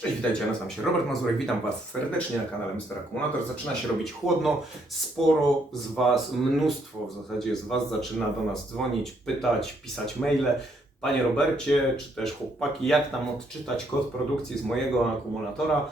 Cześć, witajcie, ja nazywam się Robert Mazurek, witam Was serdecznie na kanale Mr. Akumulator. Zaczyna się robić chłodno, sporo z Was, mnóstwo w zasadzie z Was zaczyna do nas dzwonić, pytać, pisać maile. Panie Robercie, czy też chłopaki, jak tam odczytać kod produkcji z mojego akumulatora?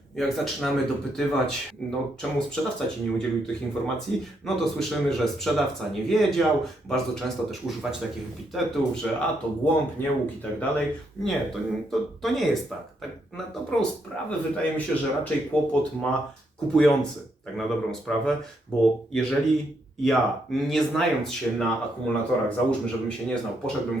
Jak zaczynamy dopytywać, no czemu sprzedawca Ci nie udzielił tych informacji, no to słyszymy, że sprzedawca nie wiedział, bardzo często też używać takich epitetów, że a to głąb, niełóg i tak dalej. Nie, to, to, to nie jest tak. Tak na dobrą sprawę wydaje mi się, że raczej kłopot ma kupujący, tak na dobrą sprawę, bo jeżeli ja, nie znając się na akumulatorach, załóżmy, żebym się nie znał, poszedłbym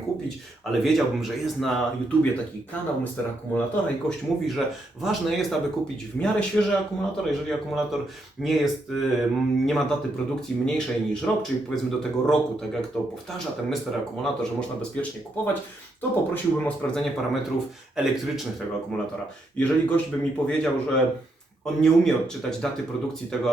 kupić, ale wiedziałbym, że jest na YouTubie taki kanał Mr. Akumulatora i gość mówi, że ważne jest, aby kupić w miarę świeży akumulator. Jeżeli akumulator nie jest, y, nie ma daty produkcji mniejszej niż rok, czyli powiedzmy do tego roku, tak jak to powtarza ten Mr. Akumulator, że można bezpiecznie kupować, to poprosiłbym o sprawdzenie parametrów elektrycznych tego akumulatora. Jeżeli gość by mi powiedział, że on nie umie odczytać daty produkcji tego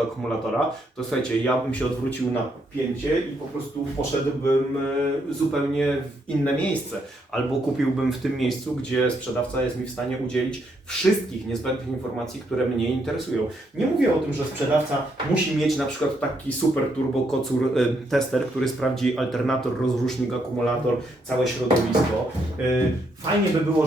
akumulatora, to słuchajcie, ja bym się odwrócił na pięcie i po prostu poszedłbym e, zupełnie w inne miejsce. Albo kupiłbym w tym miejscu, gdzie sprzedawca jest mi w stanie udzielić wszystkich niezbędnych informacji, które mnie interesują. Nie mówię o tym, że sprzedawca musi mieć na przykład taki super turbo kocur e, tester, który sprawdzi alternator, rozrusznik, akumulator, całe środowisko. E, Fajnie by było,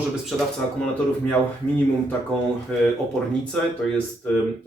żeby sprzedawca akumulatorów miał minimum taką opornicę, to jest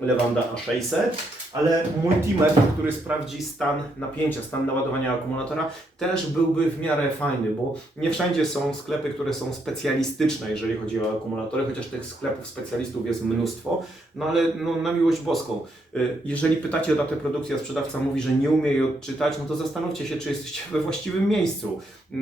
e, Lewanda A600, ale multimetr, który sprawdzi stan napięcia, stan naładowania akumulatora, też byłby w miarę fajny, bo nie wszędzie są sklepy, które są specjalistyczne, jeżeli chodzi o akumulatory, chociaż tych sklepów specjalistów jest mnóstwo, no ale no, na miłość boską. y, Jeżeli pytacie o datę produkcji, a sprzedawca mówi, że nie umie jej odczytać, no to zastanówcie się, czy jesteście we właściwym miejscu. Y,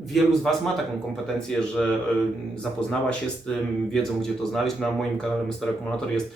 Wielu z Was ma taką kompetencję, że y, zapoznała się z tym, wiedzą gdzie to znaleźć. Na moim kanale Mr. Akumulator jest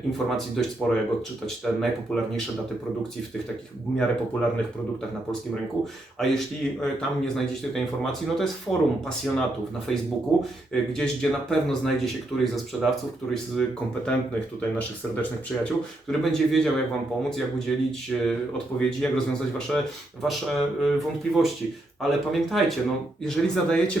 informacji dość sporo, jak odczytać te najpopularniejsze daty produkcji w tych takich w miarę popularnych produktach na polskim rynku. A jeśli y, tam nie znajdziecie tej informacji, no to jest forum pasjonatów na Facebooku, y, gdzieś, gdzie na pewno znajdzie się któryś ze sprzedawców, któryś z kompetentnych tutaj naszych serdecznych przyjaciół, który będzie wiedział, jak Wam pomóc, jak udzielić odpowiedzi, jak rozwiązać Wasze, wasze wątpliwości. Ale pamiętajcie, no, jeżeli zadajecie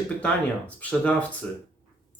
pytania sprzedawcy,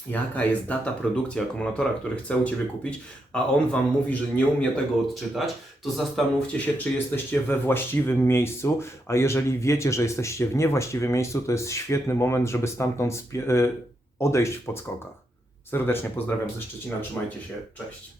jaka jest data produkcji akumulatora, który chce u Ciebie kupić, a on Wam mówi, że nie umie tego odczytać, to zastanówcie się, czy jesteście we właściwym miejscu, a jeżeli wiecie, że jesteście w niewłaściwym miejscu, to jest świetny moment, żeby stamtąd y, odejść w podskokach. Serdecznie pozdrawiam ze Szczecina, trzymajcie się, cześć.